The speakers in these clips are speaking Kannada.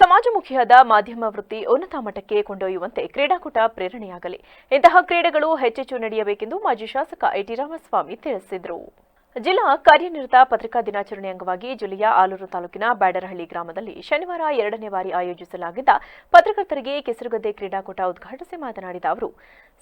ಸಮಾಜಮುಖಿಯಾದ ಮಾಧ್ಯಮ ವೃತ್ತಿ ಉನ್ನತ ಮಟ್ಟಕ್ಕೆ ಕೊಂಡೊಯ್ಯುವಂತೆ ಕ್ರೀಡಾಕೂಟ ಪ್ರೇರಣೆಯಾಗಲಿ. ಇಂತಹ ಕ್ರೀಡೆಗಳು ಹೆಚ್ಚೆಚ್ಚು ನಡೆಯಬೇಕೆಂದು ಮಾಜಿ ಶಾಸಕ ಐಟಿ ರಾಮಸ್ವಾಮಿ ತಿಳಿಸಿದರು. ಜಿಲ್ಲಾ ಕಾರ್ಯನಿರತ ಪತ್ರಿಕಾ ದಿನಾಚರಣೆ ಅಂಗವಾಗಿ ಜಿಲ್ಲೆಯ ಆಲೂರು ತಾಲೂಕಿನ ಬ್ಯಾಡರಹಳ್ಳಿ ಗ್ರಾಮದಲ್ಲಿ ಶನಿವಾರ ಎರಡನೇ ಬಾರಿ ಆಯೋಜಿಸಲಾಗಿದ್ದ ಪತ್ರಕರ್ತರಿಗೆ ಕೆಸರುಗದ್ದೆ ಕ್ರೀಡಾಕೂಟ ಉದ್ಘಾಟಿಸಿ ಮಾತನಾಡಿದ ಅವರು,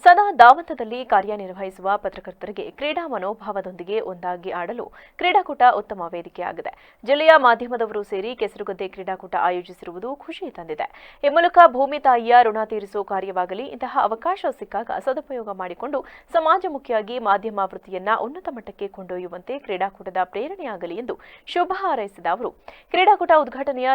ಸದಾ ದಾವಂತದಲ್ಲಿ ಕಾರ್ಯನಿರ್ವಹಿಸುವ ಪತ್ರಕರ್ತರಿಗೆ ಕ್ರೀಡಾ ಮನೋಭಾವದೊಂದಿಗೆ ಒಂದಾಗಿ ಆಡಲು ಕ್ರೀಡಾಕೂಟ ಉತ್ತಮ ವೇದಿಕೆಯಾಗಿದೆ. ಜಿಲ್ಲೆಯ ಮಾಧ್ಯಮದವರು ಸೇರಿ ಕೆಸರುಗದ್ದೆ ಕ್ರೀಡಾಕೂಟ ಆಯೋಜಿಸಿರುವುದು ಖುಷಿ ತಂದಿದೆ. ಈ ಮೂಲಕ ಭೂಮಿ ತಾಯಿಯ ಋಣ ತೀರಿಸುವ ಕಾರ್ಯವಾಗಲಿ, ಇಂತಹ ಅವಕಾಶ ಸಿಕ್ಕಾಗ ಸದುಪಯೋಗ ಮಾಡಿಕೊಂಡು ಸಮಾಜಮುಖಿಯಾಗಿ ಮಾಧ್ಯಮ ವೃತ್ತಿಯನ್ನ ಉನ್ನತ ಮಟ್ಟಕ್ಕೆ ಕೊಂಡೊಯ್ಯುವಂತೆ ಕ್ರೀಡಾಕೂಟದ ಪ್ರೇರಣೆಯಾಗಲಿ ಎಂದು ಶುಭ ಹಾರೈಸಿದ ಅವರು. ಕ್ರೀಡಾಕೂಟ ಉದ್ಘಾಟನೆಯ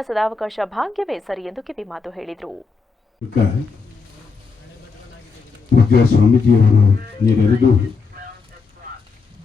ಸದಾವಕಾಶ ಭಾಗ್ಯವೇ ಸರಿ ಎಂದು ಕಿವಿಮಾತು ಹೇಳಿದರು.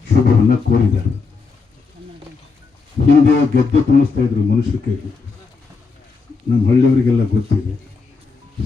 ಶುಭವನ್ನು ಕೋರಿದ್ದಾರೆ ಹಿಂದೆ ಗದ್ದೆ ತುಂಬಿಸ್ತಾ ಇದ್ರು ಮನುಷ್ಯ ಕೈಗೆ ನಮ್ಮ ಹಳ್ಳಿಯವರಿಗೆಲ್ಲ ಗೊತ್ತಿದೆ.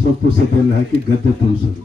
ಸೊಪ್ಪು ಸೊಪ್ಪೆಲ್ಲ ಹಾಕಿ ಗದ್ದೆ ತುಂಬಿಸೋದು.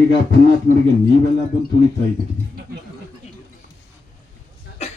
ಈಗ ಪುಣ್ಯಾತ್ಮರಿಗೆ ನೀವೆಲ್ಲ ಬಂದು ತುಣಿತಾ ಇದ್ದೀರಿ.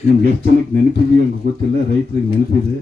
ನಿಮ್ಗೆ ಎಷ್ಟು ಜನಕ್ಕೆ ನೆನಪಿದೆಯೋ ಅಂತ ಗೊತ್ತಿಲ್ಲ, ರೈತರಿಗೆ ನೆನಪಿದೆ.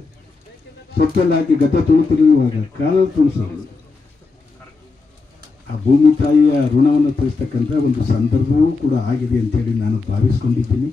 ಸೊಪ್ಪೆಲ್ಲ ಹಾಕಿ ಗದ್ದೆ ತುಳಿತಿರುವಾಗ ಕಾಲ ತುಳಿಸೋದು. ಆ ಭೂಮಿ ತಾಯಿಯ ಋಣವನ್ನು ತಿಳಿಸ್ತಕ್ಕಂಥ ಒಂದು ಸಂದರ್ಭವೂ ಕೂಡ ಆಗಿದೆ ಅಂತೇಳಿ ನಾನು ಭಾವಿಸ್ಕೊಂಡಿದ್ದೀನಿ.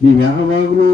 ನೀವು ಯಾವಾಗಲೂ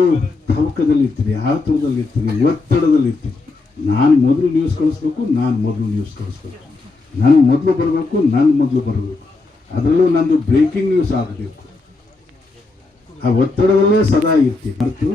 ತವಕದಲ್ಲಿರ್ತೀರಿ ಆತುರದಲ್ಲಿರ್ತೀರಿ ಒತ್ತಡದಲ್ಲಿರ್ತೀರಿ ನಾನು ಮೊದಲು ನ್ಯೂಸ್ ಕಳಿಸ್ಬೇಕು, ನಾನು ಮೊದಲು ನ್ಯೂಸ್ ಕಳಿಸ್ಬೇಕು. ನಾನು ಮೊದಲು ಬರಬೇಕು, ನಾನು ಮೊದಲು ಬರಬೇಕು. ಅದರಲ್ಲೂ ನಂದು ಬ್ರೇಕಿಂಗ್ ನ್ಯೂಸ್ ಆಗಬೇಕು. ಆ ಒತ್ತಡದಲ್ಲೇ ಸದಾ ಇರ್ತೀವಿ ಮತ್ತು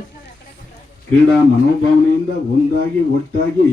ಕ್ರೀಡಾ ಮನೋಭಾವನೆಯಿಂದ ಒಂದಾಗಿ ಒಟ್ಟಾಗಿ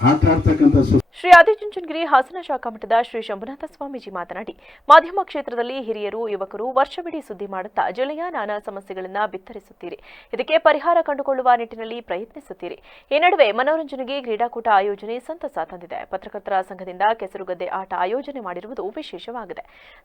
ಆಟ ಆಡ್ತಕ್ಕಂಥ ಶ್ರೀ ಆದಿಚುಂಚನಗಿರಿ ಹಾಸನ ಶಾಖಾ ಮಠದ ಶ್ರೀ ಶಂಭುನಾಥ ಸ್ವಾಮೀಜಿ ಮಾತನಾಡಿ, ಮಾಧ್ಯಮ ಕ್ಷೇತ್ರದಲ್ಲಿ ಹಿರಿಯರು, ಯುವಕರು ವರ್ಷವಿಡೀ ಸುದ್ದಿ ಮಾಡುತ್ತಾ ಜಿಲ್ಲೆಯ ನಾನಾ ಸಮಸ್ಯೆಗಳನ್ನು ಬಿತ್ತರಿಸುತ್ತೀರಿ. ಇದಕ್ಕೆ ಪರಿಹಾರ ಕಂಡುಕೊಳ್ಳುವ ನಿಟ್ಟಿನಲ್ಲಿ ಪ್ರಯತ್ನಿಸುತ್ತೀರಿ. ಈ ನಡುವೆ ಮನೋರಂಜನೆಗೆ ಕ್ರೀಡಾಕೂಟ ಆಯೋಜನೆ ಸಂತಸ ತಂದಿದೆ. ಪತ್ರಕರ್ತರ ಸಂಘದಿಂದ ಕೆಸರುಗದ್ದೆ ಆಟ ಆಯೋಜನೆ ಮಾಡಿರುವುದು ವಿಶೇಷವಾಗಿದೆ.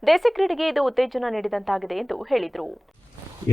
ದೇಸಿ ಕ್ರೀಡೆಗೆ ಇದು ಉತ್ತೇಜನ ನೀಡಿದಂತಾಗಿದೆ ಎಂದು ಹೇಳಿದರು.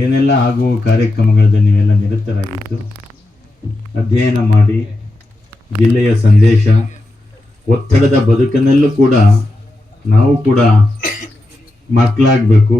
ಏನೆಲ್ಲ ಆಗುವ ಕಾರ್ಯಕ್ರಮಗಳಲ್ಲಿ ನೀವೆಲ್ಲ ನಿರತರಾಗಿದ್ದು, ಅಧ್ಯಯನ ಮಾಡಿ, ಜಿಲ್ಲೆಯ ಸಂದೇಶ ಒತ್ತಡದ ಬದುಕಿನಲ್ಲೂ ಕೂಡ ನಾವು ಕೂಡ ಮಕ್ಕಳಾಗಬೇಕು,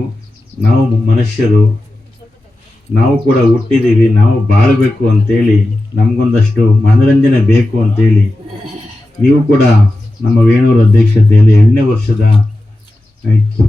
ನಾವು ಮನುಷ್ಯರು, ನಾವು ಕೂಡ ಹುಟ್ಟಿದ್ದೀವಿ ನಾವು ಬಾಳಬೇಕು ಅಂತೇಳಿ ನಮಗೊಂದಷ್ಟು ಮನರಂಜನೆ ಬೇಕು ಅಂತೇಳಿ ನೀವು ಕೂಡ ನಮ್ಮ ವೇಣೂರು ಅಧ್ಯಕ್ಷತೆಯಲ್ಲಿ ಎರಡನೇ ವರ್ಷದ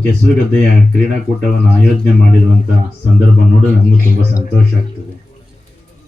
ಕೆಸರು ಗದ್ದೆಯ ಕ್ರೀಡಾಕೂಟವನ್ನು ಆಯೋಜನೆ ಮಾಡಿರುವಂಥ ಸಂದರ್ಭ ನೋಡಿ ನಮಗೂ ತುಂಬ ಸಂತೋಷ ಆಗ್ತದೆ.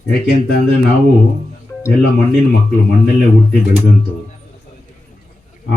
ಯಾಕೆ ಅಂತ ಅಂದರೆ ನಾವು ಎಲ್ಲ ಮಣ್ಣಿನ ಮಕ್ಕಳು, ಮಣ್ಣಲ್ಲೇ ಹುಟ್ಟಿ ಬೆಳೆದಂಥವು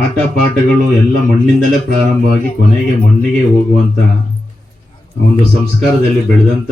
ಆಟ ಪಾಠಗಳು ಎಲ್ಲ ಮಣ್ಣಿಂದಲೇ ಪ್ರಾರಂಭವಾಗಿ ಕೊನೆಗೆ ಮಣ್ಣಿಗೆ ಹೋಗುವಂಥ ಒಂದು ಸಂಸ್ಕಾರದಲ್ಲಿ ಬೆಳೆದಂಥ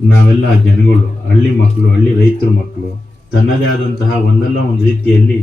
ನಾವೆಲ್ಲ ಜನಗಳು, ಹಳ್ಳಿ ಮಕ್ಕಳು, ಹಳ್ಳಿ ರೈತರ ಮಕ್ಕಳು, ತನ್ನದೇ ಆದಂತಹ ಒಂದಲ್ಲ ಒಂದು ರೀತಿಯಲ್ಲಿ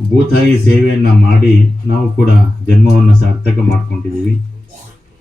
ಭೂತಾಯಿ ಸೇವೆಯನ್ನು ಮಾಡಿ ನಾವು ಕೂಡ ಜನ್ಮವನ್ನು ಸಾರ್ಥಕ ಮಾಡ್ಕೊಂಡಿದ್ದೀವಿ.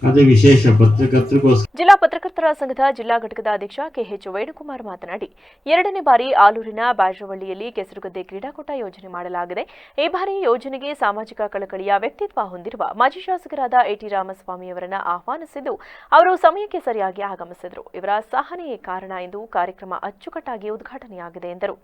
ಅದು ವಿಶೇಷ ಪತ್ರಕರ್ತರಿಗೋಸ್ಕರ. ಜಿಲ್ಲಾ ಪತ್ರಕರ್ತರ ಸಂಘದ ಜಿಲ್ಲಾ ಘಟಕದ ಅಧ್ಯಕ್ಷ ಕೆಎಚ್ ವೇಣುಕುಮಾರ್ ಮಾತನಾಡಿ ಎರಡನೇ ಬಾರಿ ಆಲೂರಿನ ಬಾಜ್ರವಳ್ಳಿಯಲ್ಲಿ ಕೆಸರುಗದ್ದೆ ಕ್ರೀಡಾಕೂಟ ಯೋಜನೆ ಮಾಡಲಾಗಿದೆ. ಈ ಬಾರಿ ಯೋಜನೆಗೆ ಸಾಮಾಜಿಕ ಕಳಕಳಿಯ ವ್ಯಕ್ತಿತ್ವ ಹೊಂದಿರುವ ಮಾಜಿ ಶಾಸಕರಾದ ಎಟಿ ರಾಮಸ್ವಾಮಿಯವರನ್ನ ಆಹ್ವಾನಿಸಿದ್ದು ಅವರು ಸಮಯಕ್ಕೆ ಸರಿಯಾಗಿ ಆಗಮಿಸಿದರು. ಇವರ ಸಹನೆಯೇ ಕಾರಣ ಎಂದು ಕಾರ್ಯಕ್ರಮ ಅಚ್ಚುಕಟ್ಟಾಗಿ ಉದ್ಘಾಟನೆಯಾಗಿದೆ ಎಂದರು.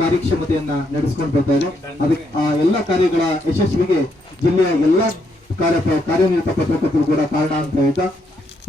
ಕಾರ್ಯಕ್ಷಮತೆಯನ್ನ ನಡೆಸಿಕೊಂಡು ಬರ್ತಾ ಇದೆ ಅದಕ್ಕೆ ಆ ಎಲ್ಲ ಕಾರ್ಯಗಳ ಯಶಸ್ವಿಗೆ ಜಿಲ್ಲೆಯ ಎಲ್ಲ ಕಾರ್ಯ ಕಾರ್ಯನಿರತ ಪತ್ರಕರ್ತರು ಕೂಡ ಕಾರಣ ಅಂತ ಹೇಳ್ತಾ,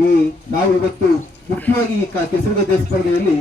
ಈ ನಾವು ಇವತ್ತು ಮುಖ್ಯವಾಗಿ ಈ ಕೆಸರುಗದ್ದೆ ಸ್ಪರ್ಧೆಯಲ್ಲಿ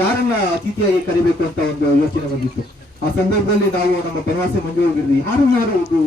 ಯಾರನ್ನ ಅತಿಥಿಯಾಗಿ ಕರಿಬೇಕು ಅಂತ ಒಂದು ಯೋಚನೆ ಬಂದಿತ್ತು. ಆ ಸಂದರ್ಭದಲ್ಲಿ ನಾವು ನಮ್ಮ ಬನವಾಸಿ ಮಂಜು ಹೋಗಿದ್ವಿ ಯಾರು ಒಂದು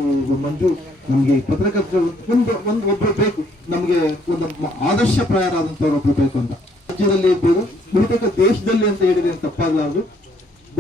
ಮಂಜು, ನಮ್ಗೆ ಪತ್ರಕರ್ತರು ಒಂದು ಒಂದು ಒಬ್ರು ಬೇಕು, ನಮ್ಗೆ ಒಂದು ಆದರ್ಶ ಪ್ರಾಯರಾದಂಥವ್ರು ಒಬ್ರು ಬೇಕು ಅಂತ. ರಾಜ್ಯದಲ್ಲಿ ಇರ್ಬೋದು, ಬಹುತೇಕ ದೇಶದಲ್ಲಿ ಅಂತ ಹೇಳಿದ್ರೆ ತಪ್ಪಾಗಲಾರದು.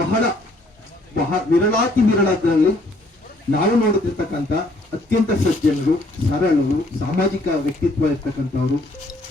ಬಹಳ ಬಹಳ ವಿರಳಾತಿ ವಿರಳದಲ್ಲಿ ನಾವು ನೋಡುತ್ತಿರ್ತಕ್ಕಂಥ ಅತ್ಯಂತ ಸಜ್ಜನರು ಸರಳರು ಸಾಮಾಜಿಕ ವ್ಯಕ್ತಿತ್ವ ಇರ್ತಕ್ಕಂಥವ್ರು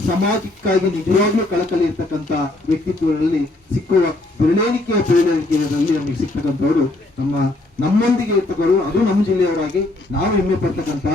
ಸಮಾಜಕ್ಕಾಗಿ ನಿಜವಾಗ್ಲೂ ಕಳಕಳಿ ಇರ್ತಕ್ಕಂಥ ವ್ಯಕ್ತಿತ್ವಗಳಲ್ಲಿ ಸಿಕ್ಕುವ ಬೆರಳಿಕೆಯ ಬೆರಳಿಕೆಯಲ್ಲಿ ನಮಗೆ ಸಿಗ್ತಕ್ಕಂಥವ್ರು ನಮ್ಮ, ನಮ್ಮೊಂದಿಗೆ ಇರ್ತಕ್ಕವರು, ಅದು ನಮ್ಮ ಜಿಲ್ಲೆಯವರಾಗಿ ನಾವು ಹೆಮ್ಮೆ ಪಡ್ತಕ್ಕಂಥ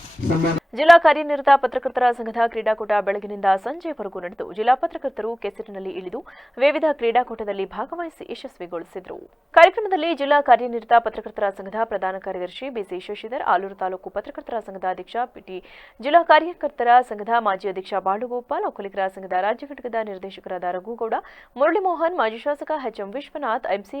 ಸನ್ಮಾನ ಜಿಲ್ಲಾ ಕಾರ್ಯನಿರತ ಪತ್ರಕರ್ತರ ಸಂಘದ ಕ್ರೀಡಾಕೂಟ ಬೆಳಗಿನಿಂದ ಸಂಜೆವರೆಗೂ ನಡೆದು, ಜಿಲ್ಲಾ ಪತ್ರಕರ್ತರು ಕೆಸರಿನಲ್ಲಿ ಇಳಿದು, ವಿವಿಧ ಕ್ರೀಡಾಕೂಟದಲ್ಲಿ ಭಾಗವಹಿಸಿ ಯಶಸ್ವಿಗೊಳಿಸಿದರು. ಕಾರ್ಯಕ್ರಮದಲ್ಲಿ ಜಿಲ್ಲಾ ಕಾರ್ಯನಿರತ ಪತ್ರಕರ್ತರ ಸಂಘದ ಪ್ರಧಾನ ಕಾರ್ಯದರ್ಶಿ ಬಿಸಿ ಶಶಿಧರ್, ಆಲೂರು ತಾಲೂಕು ಪತ್ರಕರ್ತರ ಸಂಘದ ಅಧ್ಯಕ್ಷ ಪಿಟಿ ಜಿಲ್ಲಾ ಕಾರ್ಯಕರ್ತರ ಸಂಘದ ಮಾಜಿ ಅಧ್ಯಕ್ಷ ಬಾಳುಗೋಪಾಲ್ ಒಕ್ಕಲಿಗರ ಸಂಘದ ರಾಜ್ಯ ಘಟಕದ ನಿರ್ದೇಶಕರಾದ ರಘುಗೌಡ, ಮುರಳಿಮೋಹನ್, ಮಾಜಿ ಶಾಸಕ ಎಚ್ಎಂ ವಿಶ್ವನಾಥ್, ಎಂಸಿ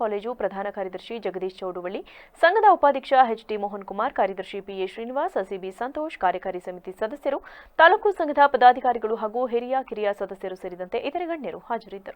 ಕಾಲೇಜು ಪ್ರಧಾನ ಕಾರ್ಯದರ್ಶಿ ಜಗದೀಶ್ ಚೌಡುವಳ್ಳಿ, ಸಂಘದ ಉಪಾಧ್ಯಕ್ಷ ಎಚ್ಡಿ ಮೋಹನ್ ಕುಮಾರ್ ಕಾರ್ಯದರ್ಶಿ ಪಿಎ ಶ್ರೀನಿವಾಸ್ ಸಿಬಿ ಸಂತೋಷ್, ಕಾರ್ಯಕಾರಿ ಸಮಿತಿ ಸದಸ್ಯರು, ತಾಲೂಕು ಸಂಘದ ಪದಾಧಿಕಾರಿಗಳು ಹಾಗೂ ಹಿರಿಯ ಕಿರಿಯ ಸದಸ್ಯರು ಸೇರಿದಂತೆ ಇತರೆ ಗಣ್ಯರು ಹಾಜರಿದ್ದರು.